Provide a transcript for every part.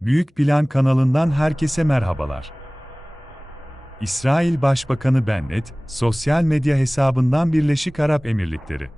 Büyük Plan kanalından herkese merhabalar. İsrail Başbakanı Bennett, sosyal medya hesabından Birleşik Arap Emirlikleri.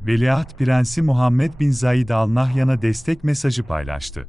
Veliaht Prensi Muhammed Bin Zayed Al Nahyan'a destek mesajı paylaştı.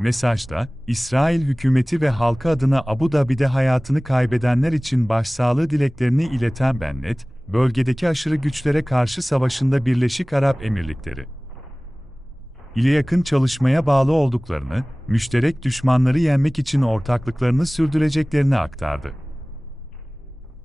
Mesajda, İsrail hükümeti ve halkı adına Abu Dhabi'de hayatını kaybedenler için başsağlığı dileklerini ileten Bennett, bölgedeki aşırı güçlere karşı savaşında Birleşik Arap Emirlikleri ile yakın çalışmaya bağlı olduklarını, müşterek düşmanları yenmek için ortaklıklarını sürdüreceklerini aktardı.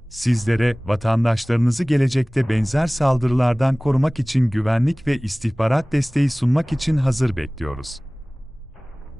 Sizlere, vatandaşlarınızı gelecekte benzer saldırılardan korumak için güvenlik ve istihbarat desteği sunmak için hazır bekliyoruz.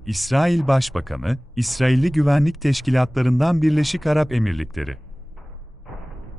İsrail Başbakanı, İsrailli güvenlik teşkilatlarından Birleşik Arap Emirlikleri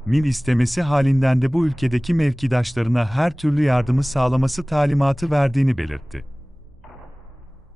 min istemesi halinden de bu ülkedeki mevkidaşlarına her türlü yardımı sağlaması talimatı verdiğini belirtti.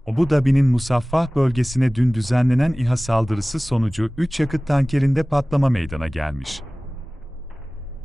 Abu Dhabi'nin Musaffah bölgesine dün düzenlenen İHA saldırısı sonucu 3 yakıt tankerinde patlama meydana gelmiş.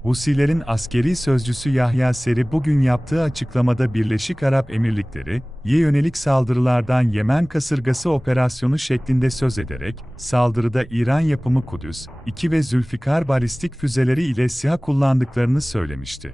Husilerin askeri sözcüsü Yahya Seri bugün yaptığı açıklamada Birleşik Arap Emirlikleri, ye yönelik saldırılardan Yemen kasırgası operasyonu şeklinde söz ederek, saldırıda İran yapımı Kudüs, 2 ve Zülfikar balistik füzeleri ile SİHA kullandıklarını söylemişti.